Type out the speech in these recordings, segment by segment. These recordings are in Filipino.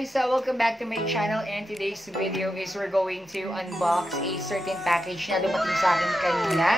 guys! So, welcome back to my channel and today's video is we're going to unbox a certain package na dumating sa akin kanina.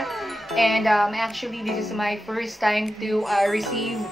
And um, actually, this is my first time to uh, receive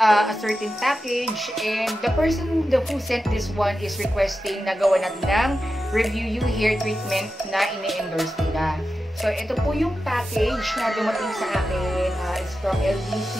uh, a certain package and the person the who sent this one is requesting na gawa natin ng review you hair treatment na ini-endorse nila. So, ito po yung package na dumating sa akin. Uh, it's from LBC.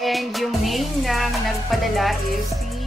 And yung name ng nagpadala is si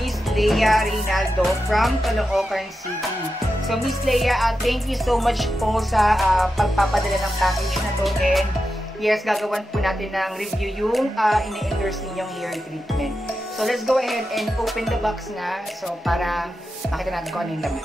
Miss Leia Reynaldo from Caloocan City. So Miss Leia, uh, thank you so much po sa uh, pagpapadala ng package na to and yes, gagawan po natin ng review yung uh, ini-endorse ninyong hair treatment. So let's go ahead and open the box na so para makita natin kung ano yung laman.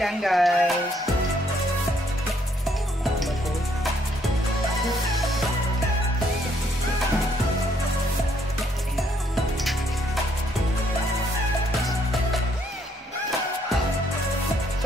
Lang guys.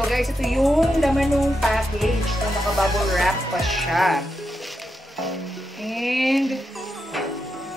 Guys, ito yung laman ng package. So naka-bubble wrap pa siya. And,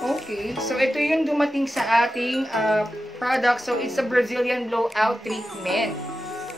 okay. So ito yung dumating sa ating uh, product. So it's a Brazilian blowout treatment.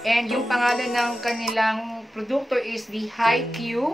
And yung pangalan ng kanilang produkto is the High Q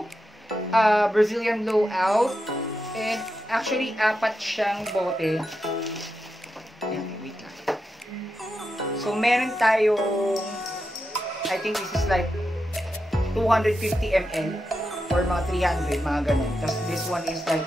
uh, Brazilian blowout. And actually, apat siyang bote. Ayan, wait lang. So meron tayong I think this is like 250 ml or mga 300, mga ganun. Tapos this one is like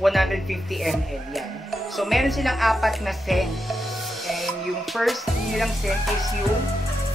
150 ml, yan. So, meron silang apat na scent. And yung first nilang scent is yung,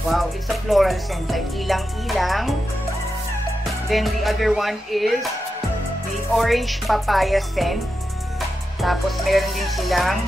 wow, it's a floral scent, like ilang-ilang. Then the other one is the orange papaya scent. Tapos meron din silang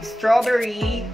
strawberry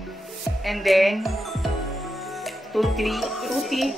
and then Tutti, Tutti,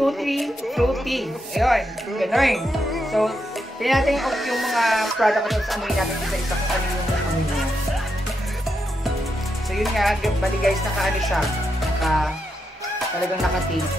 Tutti, Fruity. Ayun, ganun. So, tingnan natin yung, yung mga product na sa amoy natin isa-isa kung ano yung amoy niya. So, yun nga, bali guys, naka ano siya, naka, talagang naka-tape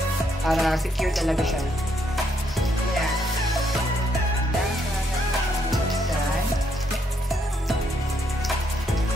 para secure talaga siya.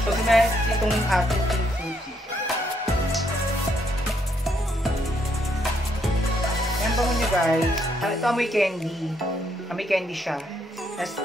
So, tingnan itong uh, guys. Ito amoy candy. Amoy candy siya. Tapos,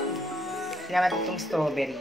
sinamat itong strawberry.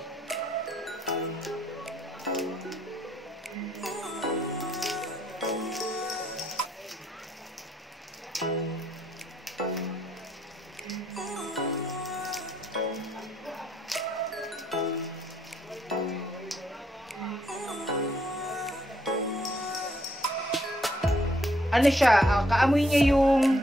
ano siya, uh, kaamoy niya yung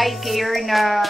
eye care na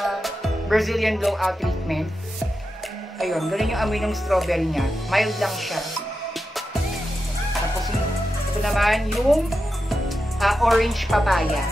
Brazilian blowout treatment. Ayun, ganun yung amoy ng strawberry niya. Mild lang siya. Tapos, ito naman yung uh, orange papaya.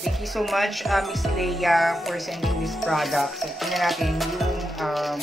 Thank you so much, uh, Miss Leia, for sending this product. So, tingnan natin yung um,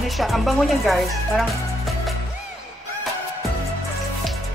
ano siya, ang bango niya guys, parang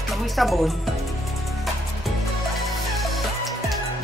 amoy sabon.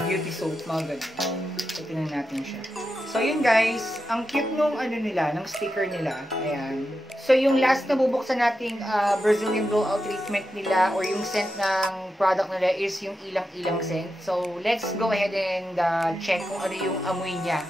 Beauty soap, mga ganun. So, tinan natin siya. So, yun guys, ang cute nung ano nila, ng sticker nila. Ayan. So, yung last na bubuksan nating uh, Brazilian blowout treatment nila or yung scent ng product nila is yung ilang-ilang scent. So, let's go ahead and uh, check kung ano yung amoy niya.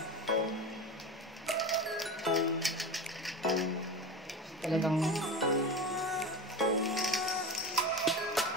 Talagang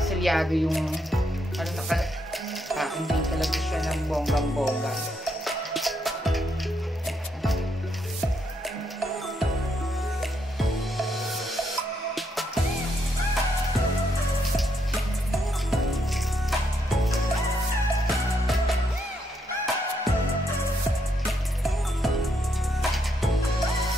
selyado yung ano naka hindi talaga siya ng bonggang-bongga.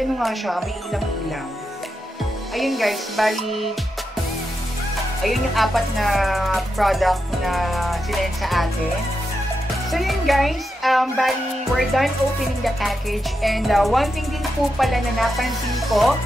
Nga siya, may ilang-ilang. Ayun guys, bali, ayun yung apat na product na sinend sa atin. So yun guys, um, bali, we're done opening the package and uh, one thing din po pala na napansin ko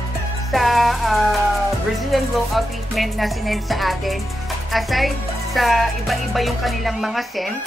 sa uh, Brazilian Blowout treatment na sinend sa atin, aside sa iba-iba yung kanilang mga scent,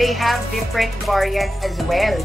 they have different variant as well.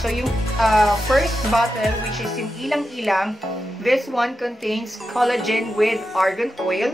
So yung uh, first bottle, which is yung ilang-ilang, this one contains collagen with argan oil.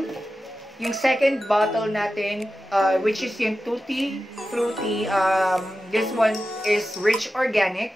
Yung second bottle natin, uh, which is yung Tutti Fruity, um, this one is rich organic.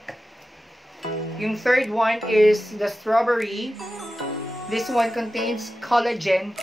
Yung third one is the strawberry. This one contains collagen.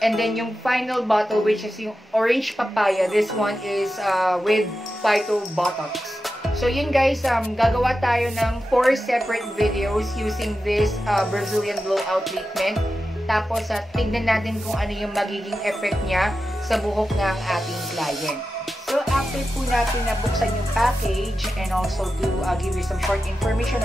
And then yung final bottle, which is yung orange papaya, this one is uh, with phytobotox. So yun guys, um, gagawa tayo ng 4 separate videos using this uh, Brazilian blowout treatment. Tapos uh, tignan natin kung ano yung magiging effect niya sa buhok ng ating client. So after po natin nabuksan yung package and also to uh, give you some short information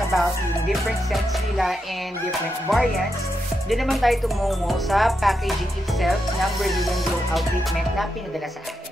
about yung different scents nila and different variants, doon naman tayo tumungo sa packaging itself ng Brazilian blowout treatment na pinadala sa atin.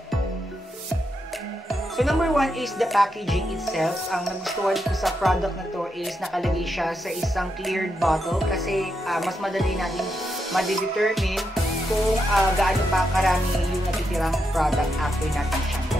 So number one is the packaging itself. Ang nagustuhan ko sa product na to is nakalagay siya sa isang cleared bottle kasi uh, mas madali natin madidetermine kung uh, gaano pa karami yung natitirang product after natin siyang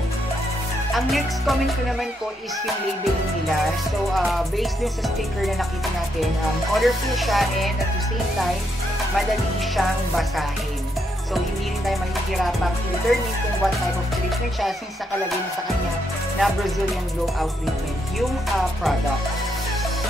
ang next comment ko naman po is yung labeling nila. So, uh, based din sa sticker na nakita natin, um, colorful siya and at the same time, madali siyang basahin. So, hindi rin tayo mahihirapang i-determine kung what type of treatment siya since nakalagay na sa kanya na Brazilian blowout treatment yung uh, product.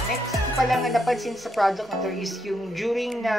Next ko pa lang napansin sa product na to is yung during na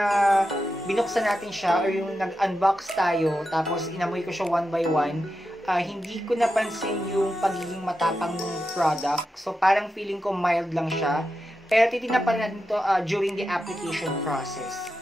binuksan natin siya or yung nag-unbox tayo tapos inamoy ko siya one by one uh, hindi ko napansin yung pagiging matapang ng product. So, parang feeling ko mild lang siya. Pero titignan pa natin to uh, during the application process.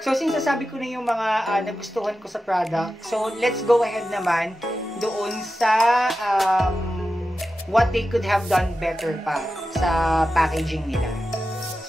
So, since sasabi ko na yung mga uh, nagustuhan ko sa product, so let's go ahead naman doon sa um, what they could have done better pa sa packaging nila.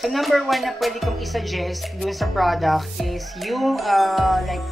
So, number one na pwede kong isuggest doon sa product is yung uh, like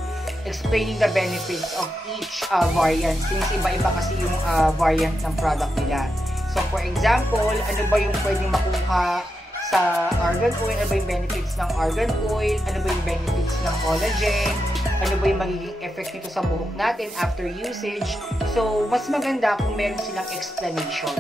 explaining the benefits of each uh, variant since iba-iba kasi yung uh, variant ng product nila. So, for example, ano ba yung pwedeng makuha sa argan oil, ano ba yung benefits ng argan oil, ano ba yung benefits ng collagen, ano ba yung magiging effect nito sa buhok natin after usage. So, mas maganda kung meron silang explanation.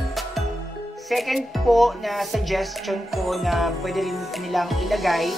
Second po na suggestion ko na pwede rin nilang ilagay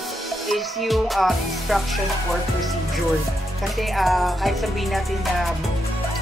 is yung uh, instruction or procedure. Kasi uh, kahit sabihin natin na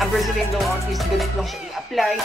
ang Brazilian blowout is ganit lang siya i-apply,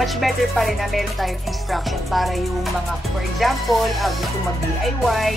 much better pa rin na meron tayong instruction para yung mga, for example, uh, gusto mag-DIY,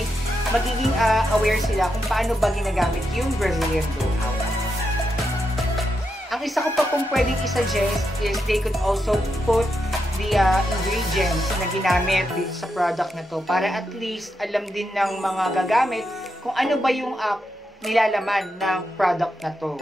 magiging uh, aware sila kung paano ba ginagamit yung Brazilian blowout. Ang isa ko pa kung pwedeng isuggest is they could also put the uh, ingredients na ginamit dito sa product na to para at least alam din ng mga gagamit kung ano ba yung uh, nilalaman ng product na to.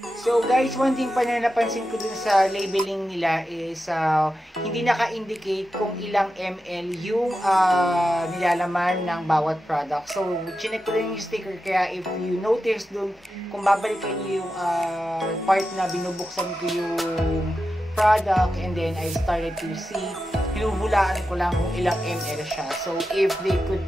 So guys, one thing pa na napansin ko dun sa labeling nila is uh, hindi naka-indicate kung ilang ml yung uh, nilalaman ng bawat product. So, chinek ko rin yung sticker kaya if you notice dun, kung babalikan nyo yung uh, part na binubuksan ko yung product and then I started to see, hinuhulaan ko lang kung ilang ml siya. So, if they could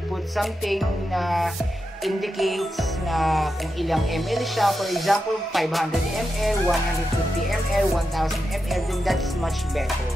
put something na indicates na kung ilang ml siya. For example, 500 ml, 150 ml, 1000 ml, then that's much better.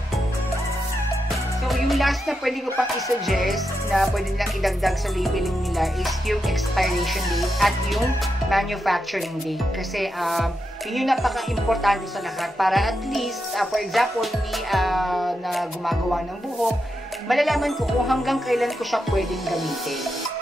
So, yung last na pwede ko pang isuggest na pwede nilang idagdag sa labeling nila is yung expiration date at yung manufacturing date. Kasi, um, yun yung napaka-importante sa lahat para at least, uh, for example, me uh, na gumagawa ng buhok, malalaman ko kung hanggang kailan ko siya pwedeng gamitin.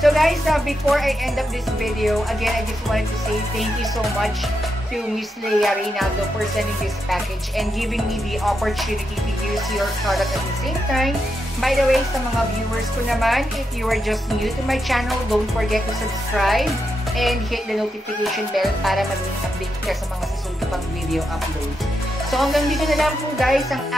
So guys, uh, before I end up this video, again, I just wanted to say thank you so much to Miss Leia Reynaldo for sending this package and giving me the opportunity to use your product at the same time. By the way, sa mga viewers ko naman, if you are just new to my channel, don't forget to subscribe and hit the notification bell para maging update ka sa mga susunod pang video uploads. So hanggang dito na lang po guys ang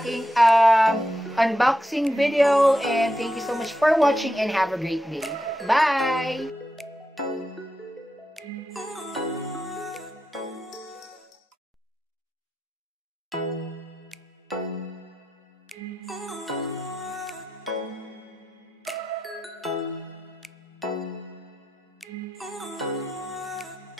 aking um, unboxing video. And thank you so much for watching and have a great day. Bye!